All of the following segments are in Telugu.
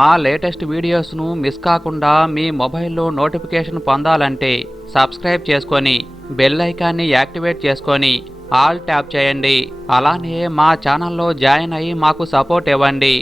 మా లేటెస్ట్ వీడియోస్ను మిస్ కాకుండా మీ మొబైల్లో నోటిఫికేషన్ పొందాలంటే సబ్స్క్రైబ్ చేసుకొని బెల్ ఐకాన్ని యాక్టివేట్ చేసుకొని ఆల్ ట్యాప్ చేయండి. అలానే మా ఛానల్లో జాయిన్ అయ్యి మాకు సపోర్ట్ ఇవ్వండి.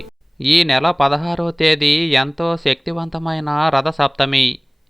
ఈ నెల పదహారో తేదీ ఎంతో శక్తివంతమైన రథసప్తమి.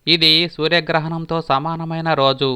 ఇది సూర్యగ్రహణంతో సమానమైన రోజు.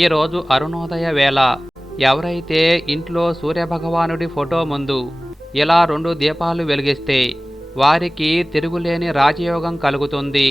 ఈ రోజు అరుణోదయ వేళ. ఎవరైతే ఇంట్లో సూర్యభగవానుడి ఫోటో ముందు ఇలా రెండు దీపాలు వెలిగిస్తే వారికి తిరుగులేని రాజయోగం కలుగుతుంది.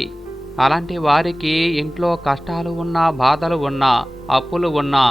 అలాంటి వారికి ఇంట్లో కష్టాలు ఉన్నా బాధలు ఉన్నా అప్పులు ఉన్నా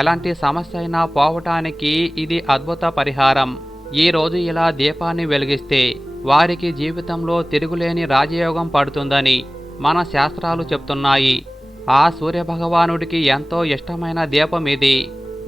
ఎలాంటి సమస్య అయినా పోవటానికి ఇది అద్భుత పరిహారం. ఈ రోజు ఇలా దీపాన్ని వెలిగిస్తే వారికి జీవితంలో తిరుగులేని రాజయోగం పడుతుందని మన శాస్త్రాలు చెప్తున్నాయి. ఆ సూర్యభగవానుడికి ఎంతో ఇష్టమైన దీపం ఇది.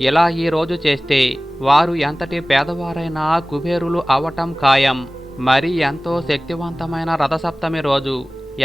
ఇలా ఈరోజు చేస్తే వారు ఎంతటి పేదవారైనా కుబేరులు అవటం ఖాయం. మరి ఎంతో శక్తివంతమైన రథసప్తమి రోజు.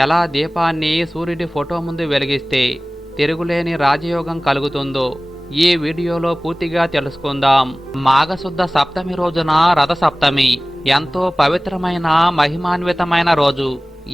ఎలా దీపాన్ని సూర్యుడి ఫోటో ముందు వెలిగిస్తే తిరుగులేని రాజయోగం కలుగుతుందో ఈ వీడియోలో పూర్తిగా తెలుసుకుందాం. మాఘశుద్ధ సప్తమి రోజున రథసప్తమి ఎంతో పవిత్రమైన మహిమాన్వితమైన రోజు.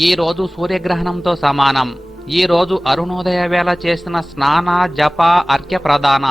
ఈ రోజు సూర్యగ్రహణంతో సమానం. ఈ రోజు అరుణోదయ వేళ చేసిన స్నాన జప అర్ఘ్య ప్రదాన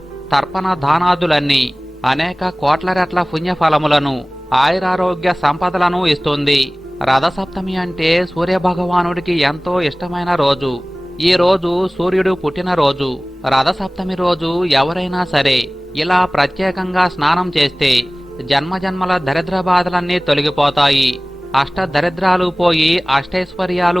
తర్పణ దానాదులన్నీ అనేక కోట్ల రెట్ల పుణ్యఫలములను ఆయురారోగ్య సంపదలను ఇస్తుంది. రథసప్తమి అంటే సూర్యభగవానుడికి ఎంతో ఇష్టమైన రోజు. ఈ రోజు సూర్యుడు పుట్టినరోజు రథసప్తమి రోజు ఎవరైనా సరే ఇలా ప్రత్యేకంగా స్నానం చేస్తే జన్మజన్మల దరిద్ర బాధలన్నీ తొలగిపోతాయి. అష్ట దరిద్రాలు పోయి అష్టైశ్వర్యాలు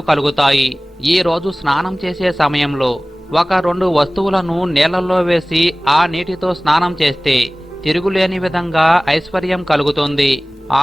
కలుగుతాయి. ఈ రోజు స్నానం చేసే సమయంలో ఒక రెండు వస్తువులను నీళ్ళలో వేసి ఆ నీటితో స్నానం చేస్తే తిరుగులేని విధంగా ఐశ్వర్యం కలుగుతుంది.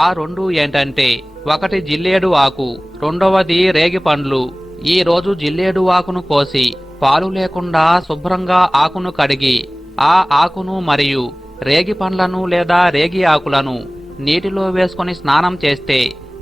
ఆ రెండు ఏంటంటే ఒకటి జిల్లేడు ఆకు రెండవది రేగి పండ్లు. ఈ రోజు జిల్లేడు ఆకును కోసి పాలు లేకుండా శుభ్రంగా ఆకును కడిగి ఆ ఆకును మరియు రేగి పండ్లను లేదా రేగి ఆకులను నీటిలో వేసుకొని స్నానం చేస్తే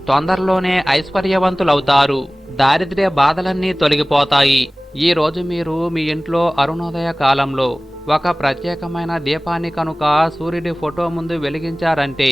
తొందరలోనే ఐశ్వర్యవంతులవుతారు. దారిద్ర్య బాధలన్నీ తొలగిపోతాయి. ఈ రోజు మీరు మీ ఇంట్లో అరుణోదయ కాలంలో ఒక ప్రత్యేకమైన దీపాన్ని కనుక సూర్యుడి ఫోటో ముందు వెలిగించారంటే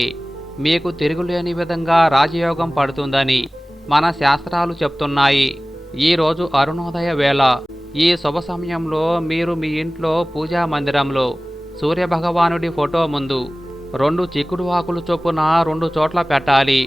మీకు తిరుగులేని విధంగా రాజయోగం పడుతుందని మన శాస్త్రాలు చెప్తున్నాయి. ఈ రోజు అరుణోదయ వేళ. ఈ శుభ సమయంలో మీరు మీ ఇంట్లో పూజా మందిరంలో సూర్యభగవానుడి ఫోటో ముందు రెండు చిక్కుడు ఆకులు చొప్పున రెండు చోట్ల పెట్టాలి.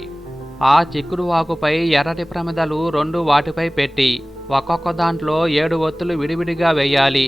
ఆ చిక్కుడు ఆకుపై ఎర్రటి ప్రమిదలు రెండు వాటిపై పెట్టి ఒక్కొక్క దాంట్లో ఏడు ఒత్తులు విడివిడిగా వేయాలి.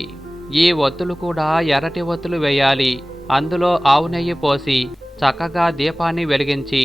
ఈ ఒత్తులు కూడా ఎర్రటి ఒత్తులు వేయాలి. అందులో ఆవు నెయ్యి పోసి చక్కగా దీపాన్ని వెలిగించి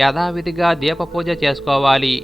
యథావిధిగా దీప పూజ చేసుకోవాలి.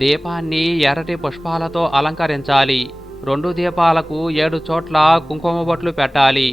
దీపాన్ని ఎర్రటి పుష్పాలతో అలంకరించాలి. రెండు దీపాలకు ఏడు చోట్ల కుంకుమ బొట్లు పెట్టాలి.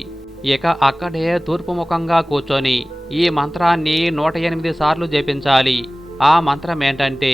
ఇక అక్కడే తూర్పు ముఖంగా కూర్చొని ఈ మంత్రాన్ని నూట ఎనిమిది సార్లు జపించాలి. ఆ మంత్రం ఏంటంటే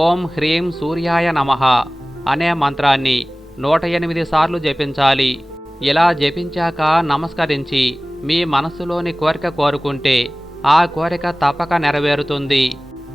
ఓం హ్రీం సూర్యాయ నమః అనే మంత్రాన్ని నూట ఎనిమిది సార్లు జపించాలి. ఇలా జపించాక నమస్కరించి మీ మనస్సులోని కోరిక కోరుకుంటే ఆ కోరిక తప్పక నెరవేరుతుంది.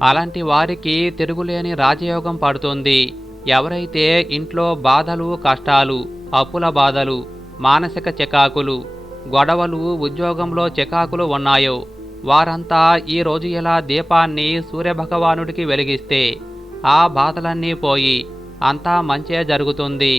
అలాంటి వారికి తిరుగులేని రాజయోగం పడుతుంది. ఎవరైతే ఇంట్లో బాధలు కష్టాలు అప్పుల బాధలు మానసిక చికాకులు గొడవలు ఉద్యోగంలో చికాకులు ఉన్నాయో వారంతా ఈరోజు ఇలా దీపాన్ని సూర్యభగవానుడికి వెలిగిస్తే ఆ బాధలన్నీ పోయి అంతా మంచే జరుగుతుంది.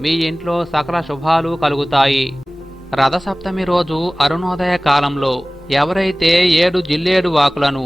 మీ ఇంట్లో సకల శుభాలు కలుగుతాయి. రథసప్తమి రోజు అరుణోదయ కాలంలో ఎవరైతే ఏడు జిల్లేడు వాకులను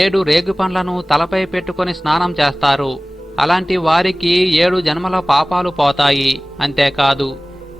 ఏడు రేగు పండ్లను తలపై పెట్టుకొని స్నానం చేస్తారు అలాంటి వారికి ఏడు జన్మల పాపాలు పోతాయి. అంతేకాదు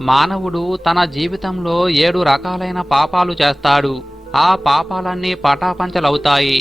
మానవుడు తన జీవితంలో ఏడు రకాలైన పాపాలు చేస్తాడు. ఆ పాపాలన్నీ పటాపంచలవుతాయి.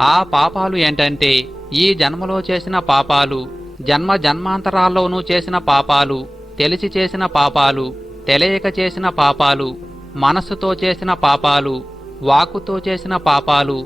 ఆ పాపాలు ఏంటంటే ఈ జన్మలో చేసిన పాపాలు జన్మ జన్మాంతరాల్లోనూ చేసిన పాపాలు తెలిసి చేసిన పాపాలు తెలియక చేసిన పాపాలు మనస్సుతో చేసిన పాపాలు వాకుతో చేసిన పాపాలు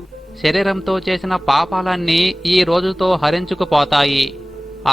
శరీరంతో చేసిన పాపాలన్నీ ఈ రోజుతో హరించుకుపోతాయి.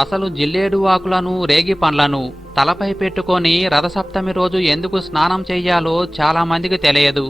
అసలు జిల్లేడు వాకులను రేగి పండ్లను తలపై పెట్టుకొని రథసప్తమి రోజు ఎందుకు స్నానం చెయ్యాలో చాలామందికి తెలియదు.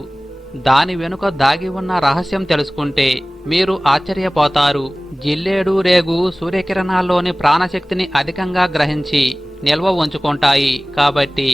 దాని వెనుక దాగి ఉన్న రహస్యం తెలుసుకుంటే మీరు ఆశ్చర్యపోతారు. జిల్లేడు రేగు సూర్యకిరణాల్లోని ప్రాణశక్తిని అధికంగా గ్రహించి నిల్వ ఉంచుకుంటాయి. కాబట్టి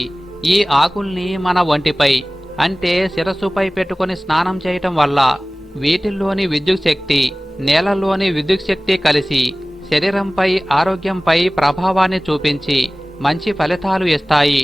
ఈ ఆకుల్ని మన ఒంటిపై అంటే శిరస్సుపై పెట్టుకొని స్నానం చేయటం వల్ల వీటిల్లోని విద్యుత్ శక్తి నేలలోని విద్యుత్ శక్తి కలిసి శరీరంపై ఆరోగ్యంపై ప్రభావాన్ని చూపించి మంచి ఫలితాలు ఇస్తాయి.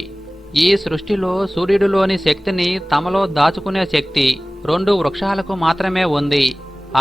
ఈ సృష్టిలో సూర్యుడిలోని శక్తిని తమలో దాచుకునే శక్తి రెండు వృక్షాలకు మాత్రమే ఉంది.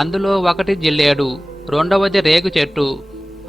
అందులో ఒకటి జిల్లేడు రెండవది రేగు చెట్టు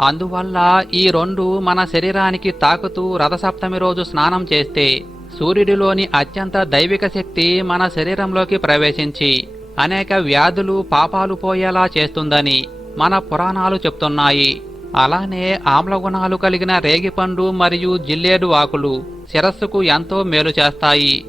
అందువల్ల ఈ రెండు మన శరీరానికి తాకుతూ రథసప్తమి రోజు స్నానం చేస్తే సూర్యుడిలోని అత్యంత దైవిక శక్తి మన శరీరంలోకి ప్రవేశించి అనేక వ్యాధులు పాపాలు పోయేలా చేస్తుందని మన పురాణాలు చెప్తున్నాయి. అలానే ఆమ్ల గుణాలు కలిగిన రేగిపండు మరియు జిల్లేడు ఆకులు శిరస్సుకు ఎంతో మేలు చేస్తాయి.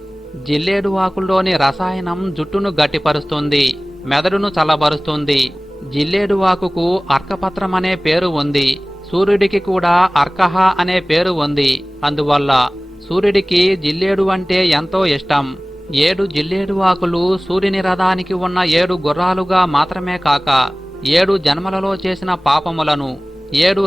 జిల్లేడు ఆకుల్లోని రసాయనం జుట్టును గట్టిపరుస్తుంది మెదడును చల్లబరుస్తుంది జిల్లేడువాకుకు అర్కపత్రం అనే పేరు ఉంది. సూర్యుడికి కూడా అర్కహ అనే పేరు ఉంది. అందువల్ల సూర్యుడికి జిల్లేడు అంటే ఎంతో ఇష్టం. ఏడు జిల్లేడువాకులు సూర్యుని రథానికి ఉన్న ఏడు గుర్రాలుగా మాత్రమే కాక ఏడు జన్మలలో చేసిన పాపములను ఏడు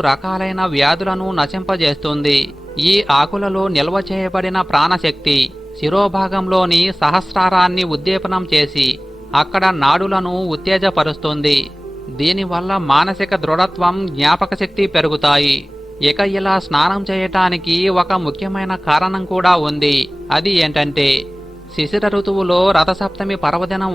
రకాలైన వ్యాధులను నశింపజేస్తుంది. ఈ ఆకులలో నిల్వ చేయబడిన ప్రాణశక్తి శిరోభాగంలోని సహస్రారాన్ని ఉద్దీపనం చేసి అక్కడ నాడులను ఉత్తేజపరుస్తుంది. దీనివల్ల మానసిక దృఢత్వం జ్ఞాపక శక్తి పెరుగుతాయి. ఇక ఇలా స్నానం చేయటానికి ఒక ముఖ్యమైన కారణం కూడా ఉంది. అది ఏంటంటే శిశిర ఋతువులో రథసప్తమి పర్వదినం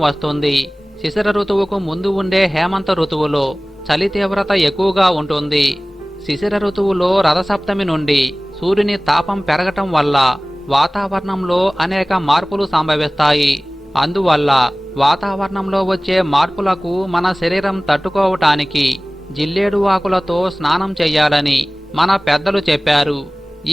వస్తుంది. శిశిర ఋతువుకు ముందు ఉండే హేమంత ఋతువులో చలి తీవ్రత ఎక్కువగా ఉంటుంది. శిశిర ఋతువులో రథసప్తమి నుండి సూర్యుని తాపం పెరగటం వల్ల వాతావరణంలో అనేక మార్పులు సంభవిస్తాయి. అందువల్ల వాతావరణంలో వచ్చే మార్పులకు మన శరీరం తట్టుకోవటానికి జిల్లేడు ఆకులతో స్నానం చేయాలని మన పెద్దలు చెప్పారు.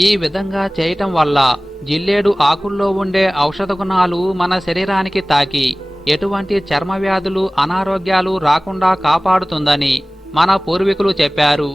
ఈ విధంగా చేయటం వల్ల జిల్లేడు ఆకుల్లో ఉండే ఔషధ గుణాలు మన శరీరానికి తాకి ఎటువంటి చర్మ వ్యాధులు అనారోగ్యాలు రాకుండా కాపాడుతుందని మన పూర్వీకులు చెప్పారు.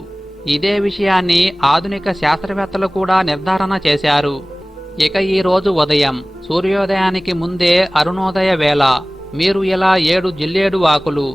ఇదే విషయాన్ని ఆధునిక శాస్త్రవేత్తలు కూడా నిర్ధారణ చేశారు. ఇక ఈరోజు ఉదయం సూర్యోదయానికి ముందే అరుణోదయ వేళ మీరు ఇలా ఏడు జిల్లేడు ఆకులు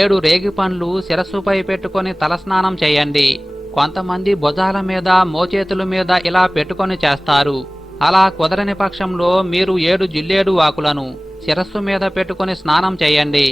ఏడు రేగి పండ్లు శిరస్సుపై పెట్టుకొని తలస్నానం చేయండి. కొంతమంది భుజాల మీద మోచేతుల మీద ఇలా పెట్టుకొని చేస్తారు. అలా కుదరని పక్షంలో మీరు ఏడు జిల్లేడు ఆకులను శిరస్సు మీద పెట్టుకొని స్నానం చేయండి.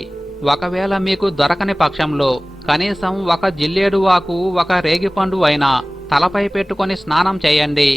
ఒకవేళ మీకు దొరకని పక్షంలో కనీసం ఒక జిల్లేడు ఆకు ఒక రేగిపండు అయినా తలపై పెట్టుకొని స్నానం చేయండి.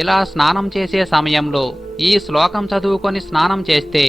ఇలా స్నానం చేసే సమయంలో ఈ శ్లోకం చదువుకొని స్నానం చేస్తే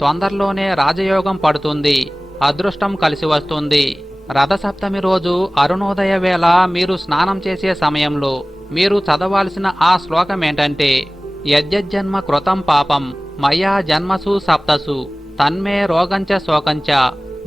తొందరలోనే రాజయోగం పడుతుంది అదృష్టం కలిసి వస్తుంది. రథసప్తమి రోజు అరుణోదయ వేళ మీరు స్నానం చేసే సమయంలో మీరు చదవాల్సిన ఆ శ్లోకం ఏంటంటే యజ్జన్మ కృతం పాపం మయా జన్మసు సప్తసు తన్మే రోగంచ శోకంచ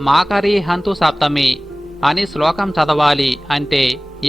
మాకరీ హంతు సప్తమి అని శ్లోకం చదవాలి అంటే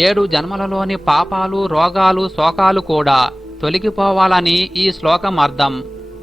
ఏడు జన్మలలోని పాపాలు రోగాలు శోకాలు కూడా తొలగిపోవాలని ఈ శ్లోకం అర్థం.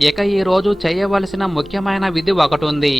ఇక ఈ రోజు చేయవలసిన ముఖ్యమైన విధి ఒకటుంది.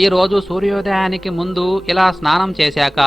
ఈ రోజు సూర్యోదయానికి ముందు ఇలా స్నానం చేశాక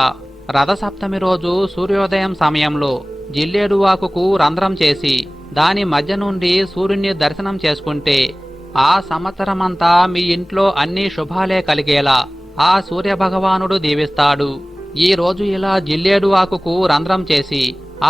రథసప్తమి రోజు సూర్యోదయం సమయంలో జిల్లేడువాకుకు రంధ్రం చేసి దాని మధ్య నుండి సూర్యుని దర్శనం చేసుకుంటే ఆ సంవత్సరమంతా మీ ఇంట్లో అన్ని శుభాలే కలిగేలా ఆ సూర్య భగవానుడు దీవిస్తాడు. ఈ రోజు ఇలా జిల్లేడువాకుకు రంధ్రం చేసి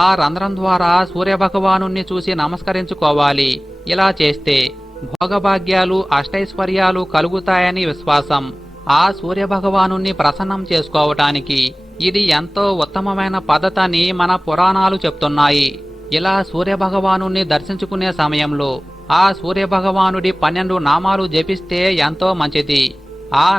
ఆ రంధ్రం ద్వారా సూర్యభగవానుణ్ణి చూసి నమస్కరించుకోవాలి. ఇలా చేస్తే భోగభాగ్యాలు అష్టైశ్వర్యాలు కలుగుతాయని విశ్వాసం. ఆ సూర్యభగవాను ప్రసన్నం చేసుకోవటానికి ఇది ఎంతో ఉత్తమమైన పద్ధతని మన పురాణాలు చెప్తున్నాయి. ఇలా సూర్యభగవాను దర్శించుకునే సమయంలో ఆ సూర్యభగవానుడి పన్నెండు నామాలు జపిస్తే ఎంతో మంచిది. ఆ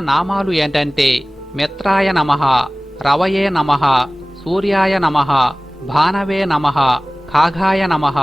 నామాలు ఏంటంటే మిత్రాయ నమః రవయే నమః సూర్యాయ నమః భానవే నమః ఖాఘాయ నమః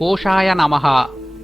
పూషాయ నమః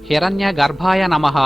హిరణ్య గర్భాయ నమః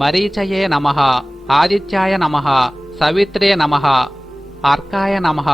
మరీచయే నమః ఆదిత్యాయ నమః సవిత్రే నమః అర్కాయ నమః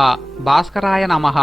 భాస్కరాయ నమః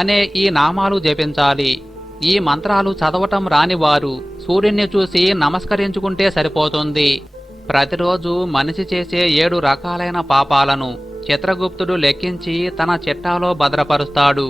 అనే ఈ నామాలు జపించాలి. ఈ మంత్రాలు చదవటం రానివారు సూర్యుణ్ణి చూసి నమస్కరించుకుంటే సరిపోతుంది. ప్రతిరోజు మనిషి చేసే ఏడు రకాలైన పాపాలను చిత్రగుప్తుడు లెక్కించి తన చిట్టాలో భద్రపరుస్తాడు.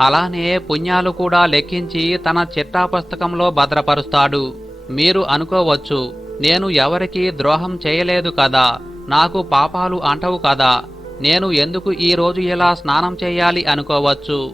అలానే పుణ్యాలు కూడా లెక్కించి తన చిట్టా పుస్తకంలో భద్రపరుస్తాడు. మీరు అనుకోవచ్చు నేను ఎవరికీ ద్రోహం చేయలేదు కదా నాకు పాపాలు అంటవు కదా నేను ఎందుకు ఈరోజు ఇలా స్నానం చేయాలి అనుకోవచ్చు.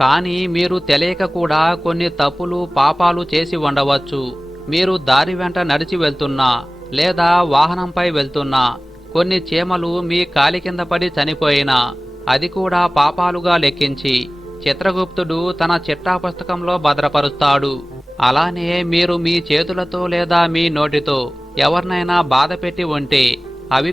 కానీ మీరు తెలియక కూడా కొన్ని తప్పులు పాపాలు చేసి ఉండవచ్చు. మీరు దారి వెంట నడిచి వెళ్తున్నా లేదా వాహనంపై వెళ్తున్నా కొన్ని చీమలు మీ కాలి కింద పడి చనిపోయినా అది కూడా పాపాలుగా లెక్కించి చిత్రగుప్తుడు తన చిట్టా పుస్తకంలో భద్రపరుస్తాడు. అలానే మీరు మీ చేతులతో లేదా మీ నోటితో ఎవరినైనా బాధ పెట్టి ఉంటే అవి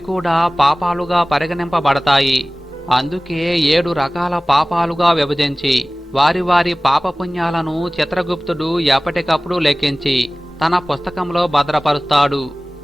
కూడా పాపాలుగా పరిగణింపబడతాయి. అందుకే ఏడు రకాల పాపాలుగా విభజించి వారి వారి పాపపుణ్యాలను చిత్రగుప్తుడు ఎప్పటికప్పుడు లెక్కించి తన పుస్తకంలో భద్రపరుస్తాడు.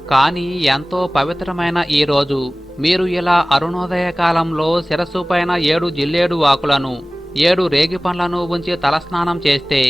కానీ ఎంతో పవిత్రమైన ఈ రోజు మీరు ఇలా అరుణోదయ కాలంలో శిరస్సు పైన ఏడు జిల్లేడు ఆకులను ఏడు రేగి పండ్లను ఉంచి తలస్నానం చేస్తే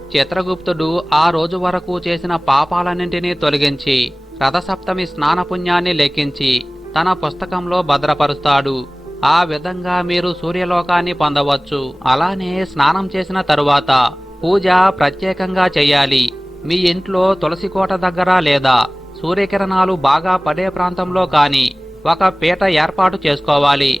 చిత్రగుప్తుడు ఆ రోజు వరకు చేసిన పాపాలన్నింటినీ తొలగించి రథసప్తమి స్నానపుణ్యాన్ని లెక్కించి తన పుస్తకంలో భద్రపరుస్తాడు. ఆ విధంగా మీరు సూర్యలోకాన్ని పొందవచ్చు. అలానే స్నానం చేసిన తరువాత పూజ ప్రత్యేకంగా చేయాలి. మీ ఇంట్లో తులసి కోట దగ్గర లేదా సూర్యకిరణాలు బాగా పడే ప్రాంతంలో కాని ఒక పీట ఏర్పాటు చేసుకోవాలి.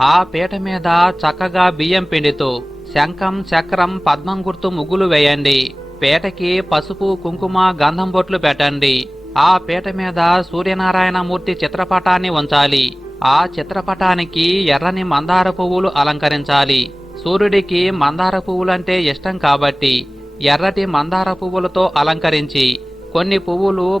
ఆ పీట మీద చక్కగా బియ్యం పిండితో శంఖం చక్రం పద్మం గుర్తు ముగ్గులు వేయండి. పేటకి పసుపు కుంకుమ గంధం బొట్లు పెట్టండి. ఆ పీట మీద సూర్యనారాయణమూర్తి చిత్రపటాన్ని ఉంచాలి. ఆ చిత్రపటానికి ఎర్రని మందార పువ్వులు అలంకరించాలి. సూర్యుడికి మందార పువ్వులంటే ఇష్టం కాబట్టి ఎర్రటి మందార పువ్వులతో అలంకరించి కొన్ని పువ్వులు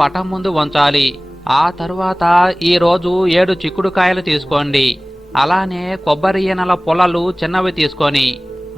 పటం ముందు ఉంచాలి. ఆ తరువాత ఈరోజు ఏడు చిక్కుడుకాయలు తీసుకోండి. అలానే కొబ్బరి ఈనల పొలలు చిన్నవి తీసుకొని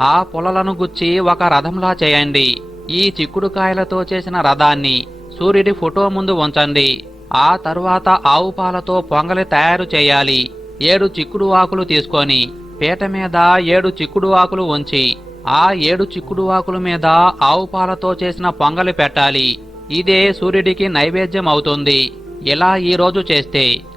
ఆ పొలలను గుచ్చి ఒక రథంలా చేయండి. ఈ చిక్కుడుకాయలతో చేసిన రథాన్ని సూర్యుడి ఫోటో ముందు ఉంచండి. ఆ తరువాత ఆవు పాలతో పొంగలి తయారు చేయాలి. ఏడు చిక్కుడు ఆకులు తీసుకొని పీట మీద ఏడు చిక్కుడు ఆకులు ఉంచి ఆ ఏడు చిక్కుడు ఆకుల మీద ఆవు పాలతో చేసిన పొంగలి పెట్టాలి. ఇదే సూర్యుడికి నైవేద్యం అవుతుంది ఇలా ఈరోజు చేస్తే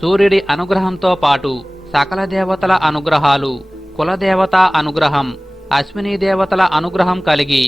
సూర్యుడి అనుగ్రహంతో పాటు సకల దేవతల అనుగ్రహాలు కులదేవత అనుగ్రహం అశ్విని దేవతల అనుగ్రహం కలిగి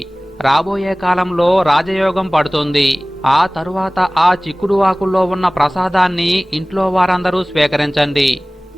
రాబోయే కాలంలో రాజయోగం పడుతుంది. ఆ తరువాత ఆ చిక్కుడువాకుల్లో ఉన్న ప్రసాదాన్ని ఇంట్లో వారందరూ స్వీకరించండి.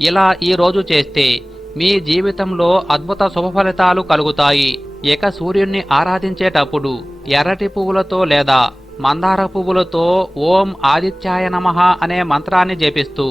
ఇలా ఈ రోజు చేస్తే మీ జీవితంలో అద్భుత శుభఫలితాలు కలుగుతాయి. ఇక సూర్యుణ్ణి ఆరాధించేటప్పుడు ఎర్రటి పువ్వులతో లేదా మందార పువ్వులతో ఓం ఆదిత్యాయ నమః అనే మంత్రాన్ని జపిస్తూ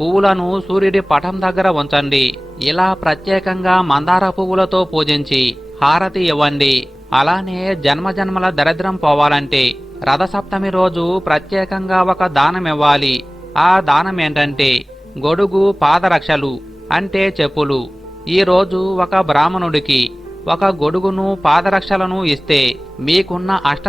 పువ్వులను సూర్యుడి పటం దగ్గర ఉంచండి. ఇలా ప్రత్యేకంగా మందార పువ్వులతో పూజించి హారతి ఇవ్వండి. అలానే జన్మజన్మల దరిద్రం పోవాలంటే రథసప్తమి రోజు ప్రత్యేకంగా ఒక దానం ఇవ్వాలి. ఆ దానం ఏంటంటే గొడుగు పాదరక్షలు అంటే చెప్పులు. ఈరోజు ఒక బ్రాహ్మణుడికి ఒక గొడుగును పాదరక్షలను ఇస్తే మీకున్న అష్ట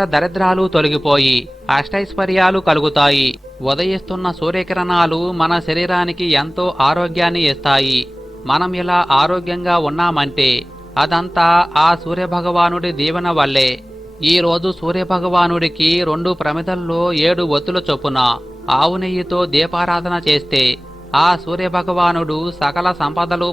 దరిద్రాలు తొలగిపోయి అష్టైశ్వర్యాలు కలుగుతాయి. ఉదయిస్తున్న సూర్యకిరణాలు మన శరీరానికి ఎంతో ఆరోగ్యాన్ని ఇస్తాయి. మనం ఇలా ఆరోగ్యంగా ఉన్నామంటే అదంతా ఆ సూర్యభగవానుడి దీవెన వల్లే. ఈరోజు సూర్యభగవానుడికి రెండు ప్రమిదల్లో ఏడు ఒత్తుల చొప్పున ఆవు నెయ్యితో దీపారాధన చేస్తే ఆ సూర్యభగవానుడు సకల సంపదలు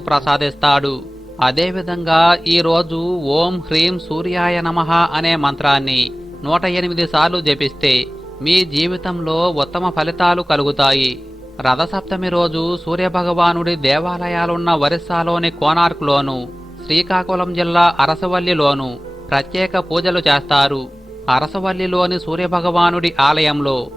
ప్రసాదిస్తాడు. అదేవిధంగా ఈరోజు ఓం హ్రీం సూర్యాయ నమః అనే మంత్రాన్ని నూట ఎనిమిది సార్లు జపిస్తే మీ జీవితంలో ఉత్తమ ఫలితాలు కలుగుతాయి. రథసప్తమి రోజు సూర్యభగవానుడి దేవాలయాలున్న ఒరిస్సాలోని కోనార్క్లోను శ్రీకాకుళం జిల్లా అరసవల్లిలోను ప్రత్యేక పూజలు చేస్తారు. అరసవల్లిలోని సూర్యభగవానుడి ఆలయంలో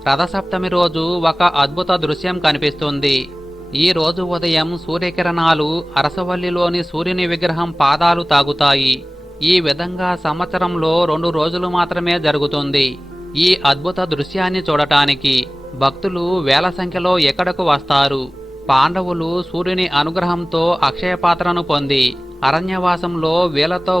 రథసప్తమి రోజు ఒక అద్భుత దృశ్యం కనిపిస్తుంది. ఈ రోజు ఉదయం సూర్యకిరణాలు అరసవల్లిలోని సూర్యుని విగ్రహం పాదాలు తాగుతాయి. ఈ విధంగా సంవత్సరంలో రెండు రోజులు మాత్రమే జరుగుతుంది. ఈ అద్భుత దృశ్యాన్ని చూడటానికి భక్తులు వేల సంఖ్యలో ఎక్కడకు వస్తారు? పాండవులు సూర్యుని అనుగ్రహంతో అక్షయపాత్రను పొంది అరణ్యవాసంలో వీలతో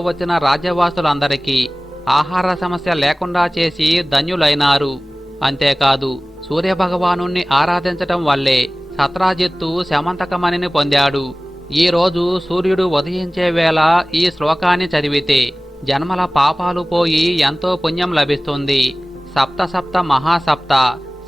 వచ్చిన రాజ్యవాసులందరికీ ఆహార సమస్య లేకుండా చేసి ధన్యులైనారు. అంతేకాదు సూర్యభగవాను ఆరాధించటం వల్లే సత్రాజిత్తు శమంతకమణిని పొందాడు. ఈ రోజు సూర్యుడు ఉదయించే వేళ ఈ శ్లోకాన్ని చదివితే జన్మల పాపాలు పోయి ఎంతో పుణ్యం లభిస్తుంది. సప్త సప్త మహాసప్త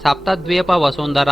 సప్తద్వీప వసుంధర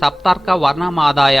సప్తర్క వర్ణమాదాయ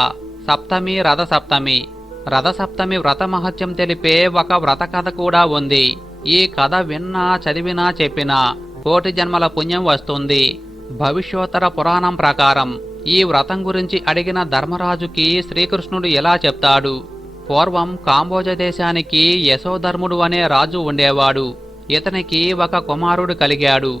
సప్తమి రథ సప్తమి రథ సప్తమి వ్రత మహత్యం తెలిపే ఒక వ్రత కథ కూడా ఉంది. ఈ కథ విన్నా చదివినా చెప్పినా కోటి జన్మల పుణ్యం వస్తుంది. భవిష్యోత్తర పురాణం ప్రకారం ఈ వ్రతం గురించి అడిగిన ధర్మరాజుకి శ్రీకృష్ణుడు ఎలా చెప్తాడు? పూర్వం కాంబోజ దేశానికి యశోధర్ముడు అనే రాజు ఉండేవాడు. ఇతనికి ఒక కుమారుడు కలిగాడు.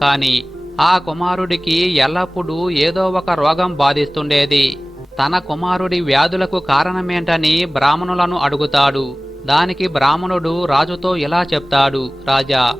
కాని ఆ కుమారుడికి ఎల్లప్పుడూ ఏదో ఒక రోగం బాధిస్తుండేది. తన కుమారుడి వ్యాధులకు కారణమేంటని బ్రాహ్మణులను అడుగుతాడు. దానికి బ్రాహ్మణుడు రాజుతో ఇలా చెప్తాడు. రాజా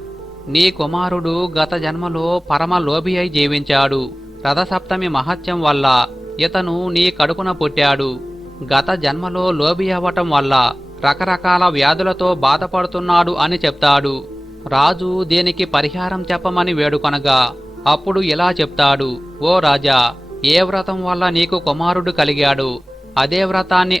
నీ కుమారుడు గత జన్మలో పరమ లోభి అయి జీవించాడు. రథసప్తమి మహత్యం వల్ల ఇతను నీ కడుపున పుట్టాడు. గత జన్మలో లోబి అవ్వటం వల్ల రకరకాల వ్యాధులతో బాధపడుతున్నాడు అని చెప్తాడు. రాజు దీనికి పరిహారం చెప్పమని వేడుకొనగా అప్పుడు ఇలా చెప్తాడు ఓ రాజా ఏ వ్రతం వల్ల నీకు కుమారుడు కలిగాడు? అదే వ్రతాన్ని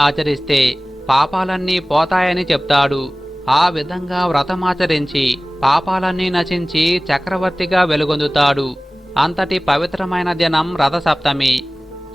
ఆచరిస్తే పాపాలన్నీ పోతాయని చెప్తాడు. ఆ విధంగా వ్రతమాచరించి పాపాలన్నీ నశించి చక్రవర్తిగా వెలుగొందుతాడు. అంతటి పవిత్రమైన దినం రథసప్తమి.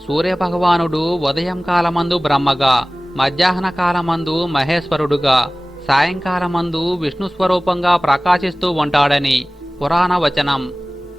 సూర్యభగవానుడు ఉదయం కాలమందు బ్రహ్మగా మధ్యాహ్న కాలమందు మహేశ్వరుడుగా సాయంకాలమందు విష్ణు స్వరూపంగా ప్రకాశిస్తూ ఉంటాడని పురాణ వచనం.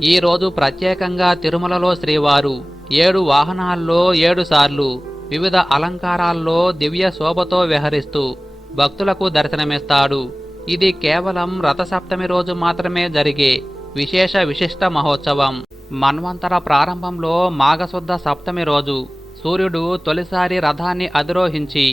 ఈ రోజు ప్రత్యేకంగా తిరుమలలో శ్రీవారు ఏడు వాహనాల్లో ఏడుసార్లు వివిధ అలంకారాల్లో దివ్య శోభతో విహరిస్తూ భక్తులకు దర్శనమిస్తాడు. ఇది కేవలం రథసప్తమి రోజు మాత్రమే జరిగే విశేష విశిష్ట మహోత్సవం. మన్వంతర ప్రారంభంలో మాఘశుద్ధ సప్తమి రోజు సూర్యుడు తొలిసారి రథాన్ని అధిరోహించి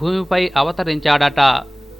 భూమిపై అవతరించాడట.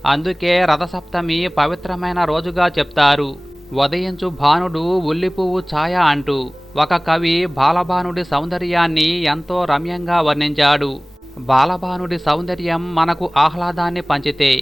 అందుకే రథసప్తమి పవిత్రమైన రోజుగా చెప్తారు. ఉదయించు భానుడు ఉల్లిపువ్వు ఛాయ అంటూ ఒక కవి బాలభానుడి సౌందర్యాన్ని ఎంతో రమ్యంగా వర్ణించాడు. బాలభానుడి సౌందర్యం మనకు ఆహ్లాదాన్ని పంచితే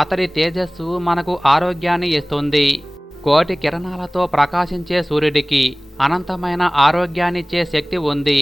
అతడి తేజస్సు మనకు ఆరోగ్యాన్ని ఇస్తుంది. కోటి కిరణాలతో ప్రకాశించే సూర్యుడికి అనంతమైన ఆరోగ్యాన్నిచ్చే శక్తి ఉంది.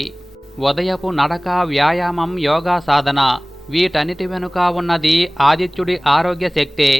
ఉదయపు నడక వ్యాయామం యోగా సాధన వీటన్నిటి వెనుక ఉన్నది ఆదిత్యుడి ఆరోగ్య శక్తే.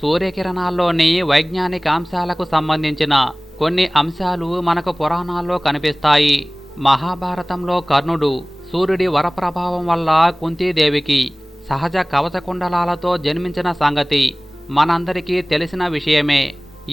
సూర్యకిరణాల్లోని వైజ్ఞానిక అంశాలకు సంబంధించిన కొన్ని అంశాలు మనకు పురాణాల్లో కనిపిస్తాయి. మహాభారతంలో కర్ణుడు సూర్యుడి వరప్రభావం వల్ల కుంతీదేవికి సహజ కవచకుండలాలతో జన్మించిన సంగతి మనందరికీ తెలిసిన విషయమే.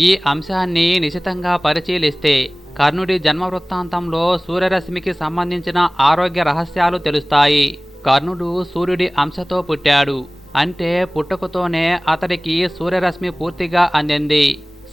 ఈ అంశాన్ని నిశితంగా పరిశీలిస్తే కర్ణుడి జన్మ వృత్తాంతంలో సూర్యరశ్మికి సంబంధించిన ఆరోగ్య రహస్యాలు తెలుస్తాయి. కర్ణుడు సూర్యుడి అంశతో పుట్టాడు. అంటే పుట్టుకతోనే అతడికి సూర్యరశ్మి పూర్తిగా అందింది.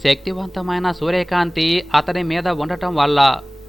శక్తివంతమైన సూర్యకాంతి అతడి మీద ఉండటం వల్ల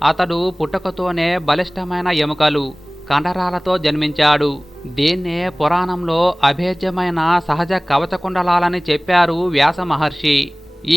అతడు పుట్టుకతోనే బలిష్టమైన ఎముకలు కండరాలతో జన్మించాడు. దీన్నే పురాణంలో అభేద్యమైన సహజ కవచకుండలాలని చెప్పారు వ్యాస మహర్షి.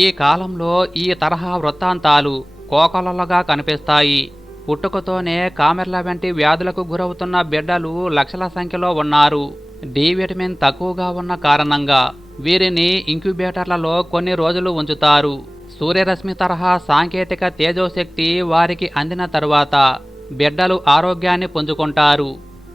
ఈ కాలంలో ఈ తరహా వృత్తాంతాలు కోకలలుగా కనిపిస్తాయి. పుట్టుకతోనే కామెర్ల వంటి వ్యాధులకు గురవుతున్న బిడ్డలు లక్షల సంఖ్యలో ఉన్నారు. డి విటమిన్ తక్కువగా ఉన్న కారణంగా వీరిని ఇంక్యుబేటర్లలో కొన్ని రోజులు ఉంచుతారు. సూర్యరశ్మి తరహా సాంకేతిక తేజోశక్తి వారికి అందిన తరువాత బిడ్డలు ఆరోగ్యాన్ని పుంజుకుంటారు.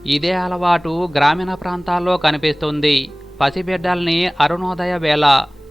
ఇదే అలవాటు గ్రామీణ ప్రాంతాల్లో కనిపిస్తుంది. పసిబిడ్డల్ని అరుణోదయ వేళ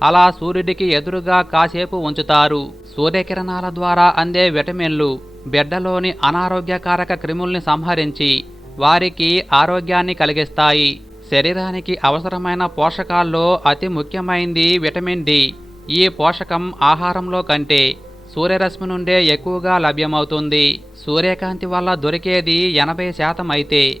అలా సూర్యుడికి ఎదురుగా కాసేపు ఉంచుతారు. సూర్యకిరణాల ద్వారా అందే విటమిన్లు బిడ్డలోని అనారోగ్యకారక క్రిముల్ని సంహరించి వారికి ఆరోగ్యాన్ని కలిగిస్తాయి. శరీరానికి అవసరమైన పోషకాల్లో అతి ముఖ్యమైనది విటమిన్ డి. ఈ పోషకం ఆహారంలో కంటే సూర్యరశ్మి నుండే ఎక్కువగా లభ్యమవుతుంది. సూర్యకాంతి వల్ల దొరికేది ఎనభై శాతం అయితే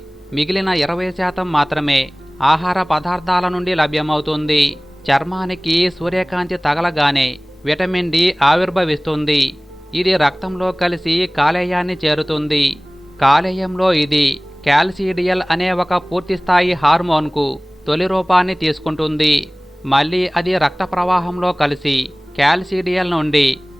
మిగిలిన ఇరవై శాతం మాత్రమే ఆహార పదార్థాల నుండి లభ్యమవుతుంది. చర్మానికి సూర్యకాంతి తగలగానే విటమిన్ డి ఆవిర్భవిస్తుంది. ఇది రక్తంలో కలిసి కాలేయాన్ని చేరుతుంది. కాలేయంలో ఇది క్యాల్సీడియల్ అనే ఒక పూర్తిస్థాయి హార్మోన్కు తొలి రూపాన్ని తీసుకుంటుంది. మళ్ళీ అది రక్త ప్రవాహంలో కలిసి క్యాల్సీడియల్ నుండి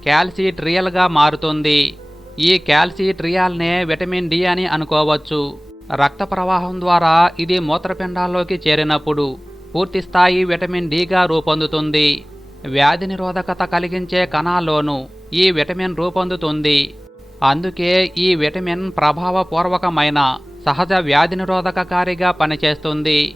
క్యాల్సిట్రియల్గా మారుతుంది. ఈ క్యాల్సిట్రియాల్నే విటమిన్ డి అని అనుకోవచ్చు. రక్త ప్రవాహం ద్వారా ఇది మూత్రపిండాల్లోకి చేరినప్పుడు పూర్తిస్థాయి విటమిన్ డిగా రూపొందుతుంది. వ్యాధి నిరోధకత కలిగించే కణాల్లోనూ ఈ విటమిన్ రూపొందుతుంది. అందుకే ఈ విటమిన్ ప్రభావపూర్వకమైన సహజ వ్యాధి నిరోధకకారిగా పనిచేస్తుంది.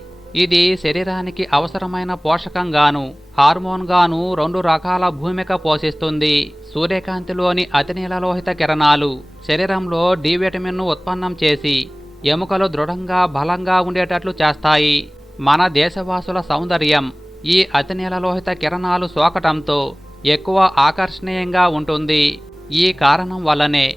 ఇది శరీరానికి అవసరమైన పోషకంగాను హార్మోన్గాను రెండు రకాల భూమిక పోషిస్తుంది. సూర్యకాంతిలోని అతినీలలోహిత కిరణాలు శరీరంలో డి విటమిన్ను ఉత్పన్నం చేసి ఎముకలు దృఢంగా బలంగా ఉండేటట్లు చేస్తాయి. మన దేశవాసుల సౌందర్యం ఈ అతినీలలోహిత కిరణాలు సోకటంతో ఎక్కువ ఆకర్షణీయంగా ఉంటుంది. ఈ కారణం వల్లనే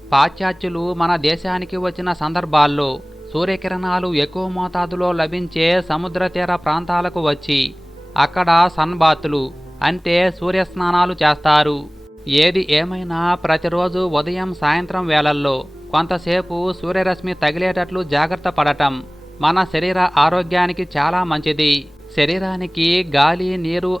పాశ్చాత్యులు మన దేశానికి వచ్చిన సందర్భాల్లో సూర్యకిరణాలు ఎక్కువ మోతాదులో లభించే సముద్ర తీర ప్రాంతాలకు వచ్చి అక్కడ సన్బాతులు అంటే సూర్యస్నానాలు చేస్తారు. ఏది ఏమైనా ప్రతిరోజు ఉదయం సాయంత్రం వేళల్లో కొంతసేపు సూర్యరశ్మి తగిలేటట్లు జాగ్రత్త పడటం మన శరీర ఆరోగ్యానికి చాలా మంచిది. శరీరానికి గాలి నీరు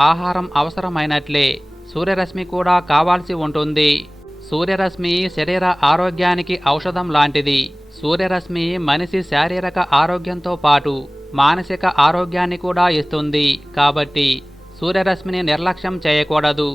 ఆహారం అవసరమైనట్లే. సూర్యరశ్మి కూడా కావాల్సి ఉంటుంది. సూర్యరశ్మి శరీర ఆరోగ్యానికి ఔషధం లాంటిది. సూర్యరశ్మి మనిషి శారీరక ఆరోగ్యంతో పాటు మానసిక ఆరోగ్యాన్ని కూడా ఇస్తుంది. కాబట్టి సూర్యరశ్మిని నిర్లక్ష్యం చేయకూడదు.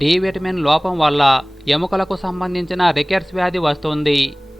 డి విటమిన్ లోపం వల్ల ఎముకలకు సంబంధించిన రికెట్స్ వ్యాధి వస్తుంది.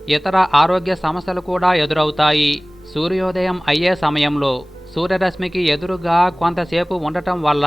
ఇతర ఆరోగ్య సమస్యలు కూడా ఎదురవుతాయి. సూర్యోదయం అయ్యే సమయంలో సూర్యరశ్మికి ఎదురుగా కొంతసేపు ఉండటం వల్ల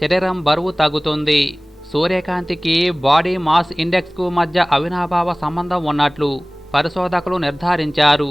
శరీరం బరువు తగ్గుతుంది. సూర్యకాంతికి బాడీ మాస్ ఇండెక్స్కు మధ్య అవినాభావ సంబంధం ఉన్నట్లు పరిశోధకులు నిర్ధారించారు.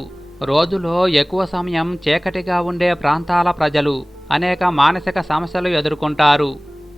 రోజులో ఎక్కువ సమయం చీకటిగా ఉండే ప్రాంతాల ప్రజలు అనేక మానసిక సమస్యలు ఎదుర్కొంటారు.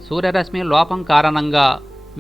సూర్యరశ్మి లోపం కారణంగా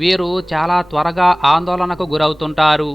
వీరు చాలా త్వరగా ఆందోళనకు గురవుతుంటారు.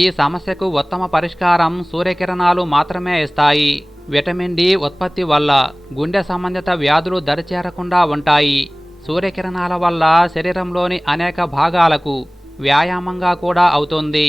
ఈ సమస్యకు ఉత్తమ పరిష్కారం సూర్యకిరణాలు మాత్రమే ఇస్తాయి. విటమిన్ డి ఉత్పత్తి వల్ల గుండె సంబంధిత వ్యాధులు దరిచేరకుండా ఉంటాయి. సూర్యకిరణాల వల్ల శరీరంలోని అనేక భాగాలకు వ్యాయామంగా కూడా అవుతుంది.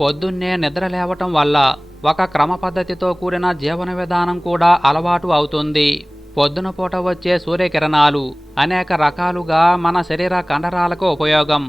పొద్దున్నే నిద్ర లేవటం వల్ల ఒక క్రమ పద్ధతితో కూడిన జీవన విధానం కూడా అలవాటు అవుతుంది. పొద్దున పూట వచ్చే సూర్యకిరణాలు అనేక రకాలుగా మన శరీర కండరాలకు ఉపయోగం.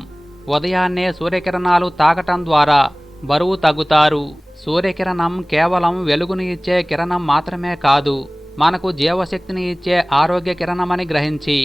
ఉదయాన్నే సూర్యకిరణాలు తాకటం ద్వారా బరువు తగ్గుతారు. సూర్యకిరణం కేవలం వెలుగుని ఇచ్చే కిరణం మాత్రమే కాదు మనకు జీవశక్తిని ఇచ్చే ఆరోగ్య కిరణమని గ్రహించి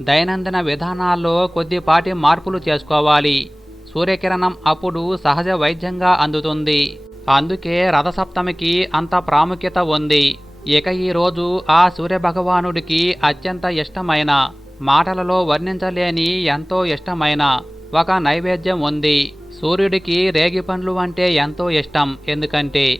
దైనందిన విధానాల్లో కొద్దిపాటి మార్పులు చేసుకోవాలి. సూర్యకిరణం అప్పుడు సహజ వైద్యంగా అందుతుంది. అందుకే రథసప్తమికి అంత ప్రాముఖ్యత ఉంది. ఇక ఈ రోజు ఆ సూర్యభగవానుడికి అత్యంత ఇష్టమైన మాటలలో వర్ణించలేని ఎంతో ఇష్టమైన ఒక నైవేద్యం ఉంది. సూర్యుడికి రేగిపండ్లు అంటే ఎంతో ఇష్టం. ఎందుకంటే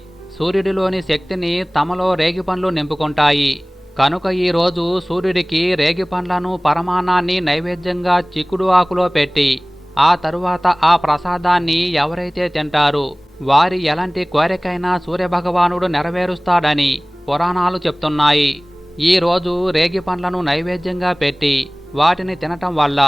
సూర్యుడిలోని శక్తిని తమలో రేగిపండ్లు నింపుకుంటాయి. కనుక ఈరోజు సూర్యుడికి సూర్యుడికి రేగిపండ్లను పరమాణాన్ని నైవేద్యంగా చిక్కుడు ఆకులో పెట్టి ఆ తరువాత ఆ ప్రసాదాన్ని ఎవరైతే తింటారో వారి ఎలాంటి కోరికైనా సూర్యభగవానుడు నెరవేరుస్తాడని పురాణాలు చెప్తున్నాయి. ఈ రోజు రేగి పండ్లను నైవేద్యంగా పెట్టి వాటిని తినటం వల్ల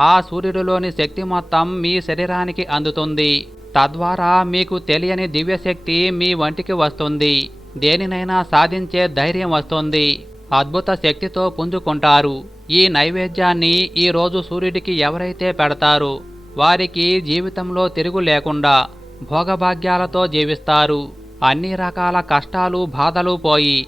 ఆ సూర్యుడిలోని శక్తి మొత్తం మీ శరీరానికి అందుతుంది. తద్వారా మీకు తెలియని దివ్యశక్తి మీ వంటికి వస్తుంది. దేనినైనా సాధించే ధైర్యం వస్తుంది. అద్భుత శక్తితో పుంజుకుంటారు. ఈ నైవేద్యాన్ని ఈరోజు సూర్యుడికి ఎవరైతే పెడతారో వారికి జీవితంలో తిరుగు లేకుండా భోగభాగ్యాలతో జీవిస్తారు. అన్ని రకాల కష్టాలు బాధలు పోయి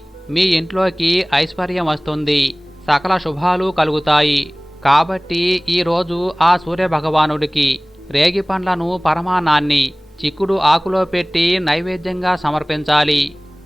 మీ ఇంట్లోకి ఐశ్వర్యం వస్తుంది. సకల శుభాలు కలుగుతాయి. కాబట్టి ఈరోజు ఆ సూర్యభగవానుడికి రేగి పండ్లను పరమానాన్ని చిక్కుడు ఆకులో పెట్టి నైవేద్యంగా సమర్పించాలి.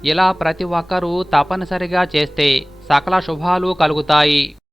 ఇలా ప్రతి ఒక్కరూ తప్పనిసరిగా చేస్తే సకల శుభాలు కలుగుతాయి.